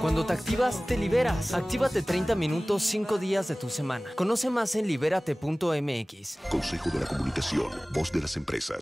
Cuando te activas, te liberas. Actívate 30 minutos 5 días de tu semana. Conoce más en liberate.mx. Consejo de la Comunicación, voz de las empresas.